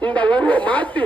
இந்த உருவம் மாத்தி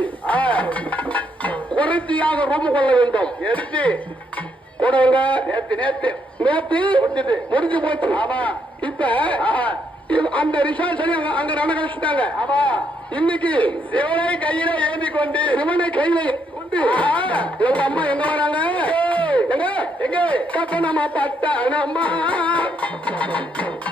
குறைச்சியாக ரூம் கொள்ள வேண்டும். எடுத்து கூடவங்க நேத்து நேத்து. நேத்து முடிஞ்சது. முடிஞ்சு போச்சு. ஆமா. இப்ப அந்த ரிசர்வேஷன் அங்க நடக்க வச்சுட்டாங்க. ஆமா. இன்னைக்கு சிவனை கையில ஏந்தி கொண்டு. சிவனை கையில கொண்டு எங்க அம்மா எங்க வராங்க? எங்க? எங்க? கட்டணமா பட்டணமா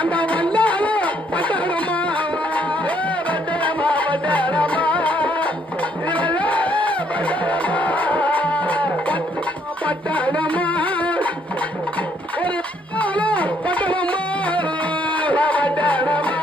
அந்த ஏ, பட்டணமா, பட்டணமா. ஒரு பட்டணமா பட்டணமா.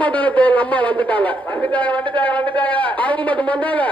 பட்டணத்தை எங்க அம்மா வந்துட்டாங்க வந்துட்டாங்க வந்துட்டாங்க வந்துட்டாங்க அவங்க மட்டும் வந்தாங்க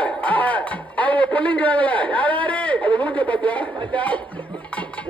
அவங்க பிள்ளைங்கிறாங்களே யார் அது மூஞ்ச பாத்தியா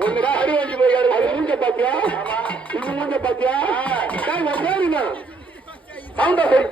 ஒண்ணுடா அடி வாங்கி போய் அது மூஞ்ச பாத்தியா? இது மூஞ்ச பாத்தியா? சரிண்ணா சவுண்டா சரி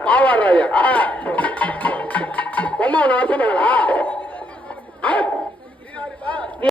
பாவாடுறாயா அம்மா ஒன்னு சொல்லுங்களா